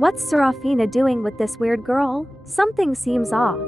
What's Serafina doing with this weird girl? Something seems off.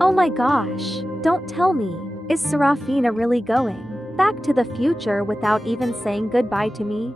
Oh my gosh, don't tell me. Is Serafina really going back to the future without even saying goodbye to me?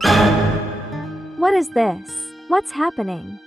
What is this? What's happening?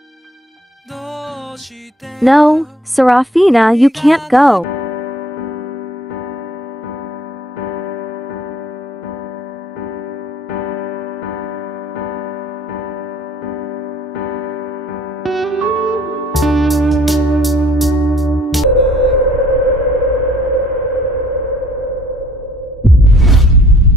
No, Serafina, you can't go.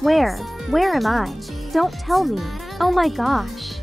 Where? Where am I? Don't tell me. Oh my gosh.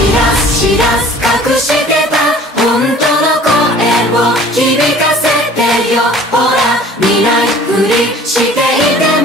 知らす知らす隠してた本当の声を響かせてよほら見ないふりしていて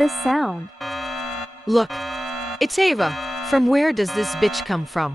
this sound? Look, it's Ava. From where does this bitch come from?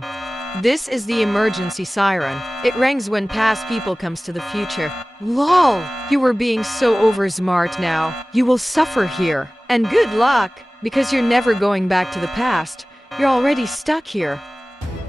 This is the emergency siren. It rings when past people comes to the future. LOL! You were being so over smart now. You will suffer here. And good luck, because you're never going back to the past. You're already stuck here.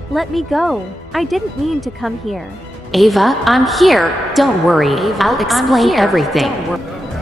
Let me go. I didn't mean to come here. Ava, I'm here. Don't worry. I'll explain everything.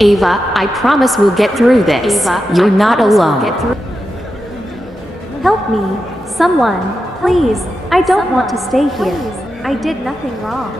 Ava, I promise we'll get through this. You're not alone. Help me. Someone. Please. I don't want to stay here. I did nothing wrong.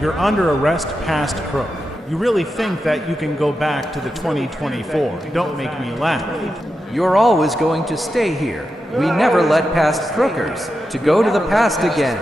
You're under arrest past crook. You really think that you can go back to the 2024. Don't make me laugh. You're always going to stay here. We never let past crookers to go to the past again.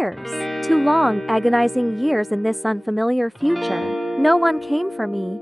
Years. Long, agonizing years in this unfamiliar future. No one came for me.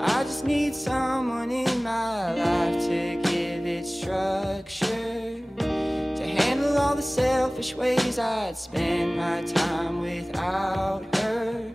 I just need someone in my life to give it structure. To handle all the selfish ways I'd spend my time without her.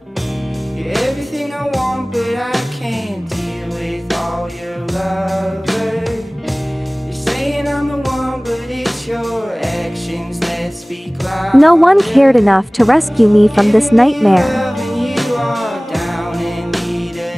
Everything I want, but I can't deal with all your lovers. No one cared enough to rescue me from this nightmare.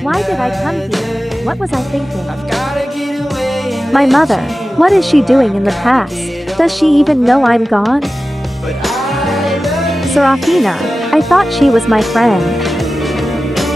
Why did I come here? What was I thinking? My mother. What is she doing in the past? Does she even know I'm gone? Serafina. I thought she was my friend.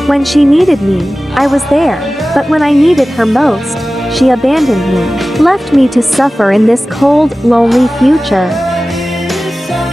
When she needed me, I was there, but when I needed her most, she abandoned me, left me to suffer in this cold, lonely future.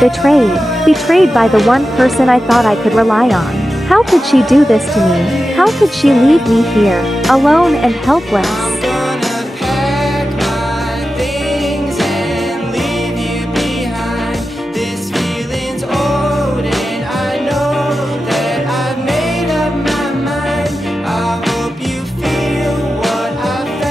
Betrayed, betrayed by the one person I thought I could rely on. How could she do this to me? How could she leave me here, alone and helpless?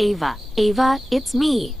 Ava, Ava, it's me.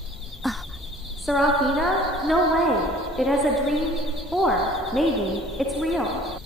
Serafina? No way. It is a dream, or maybe it's real.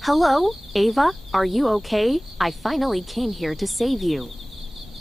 Hello? Ava, are you okay? I finally came here to save you.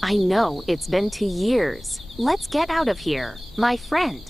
I know it's been two years. Let's get out of here, my friend.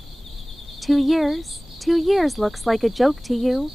Two years? Two years looks like a joke to you?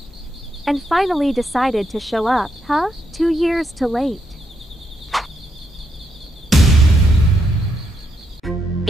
And finally decided to show up, huh? Two years too late.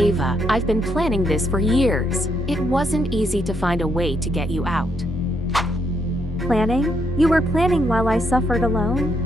Ava, I've been planning this for years. It wasn't easy to find a way to get you out. Planning? You were planning while I suffered alone?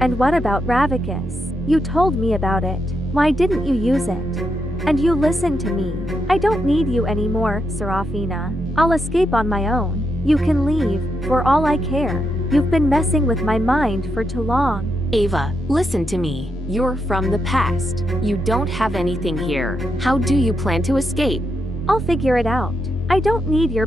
And what about Ravicus? You told me about it. Why didn't you use it? And you listened to me. I don't need you anymore, Serafina. I'll escape on my own. You can leave, for all I care. You've been messing with my mind for too long. Ava, listen to me. You're from the past. You don't have anything here. How do you plan to escape? I'll figure it out. I don't need your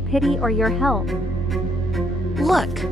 pity or your help. Look.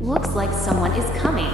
Looks like someone is coming.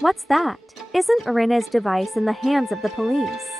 What's that? Isn't Irina's device in the hands of the police?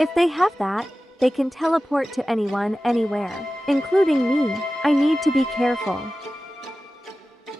If they have that, they can teleport to anyone, anywhere, including me. I need to be careful.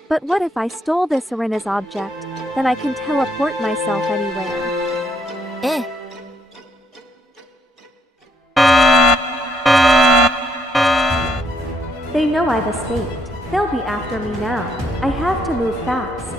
But what if I stole this Irina's object? Then I can teleport myself anywhere. ええ They know I've escaped. They'll be after me now. I have to move fast.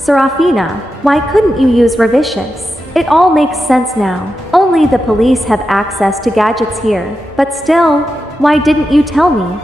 Serafina, why couldn't you use Revicious? It all makes sense now. Only the police have access to gadgets here. But still, why didn't you tell me?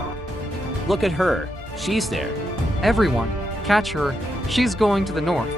Look at her. She's there. Everyone, catch her. She's going to the north.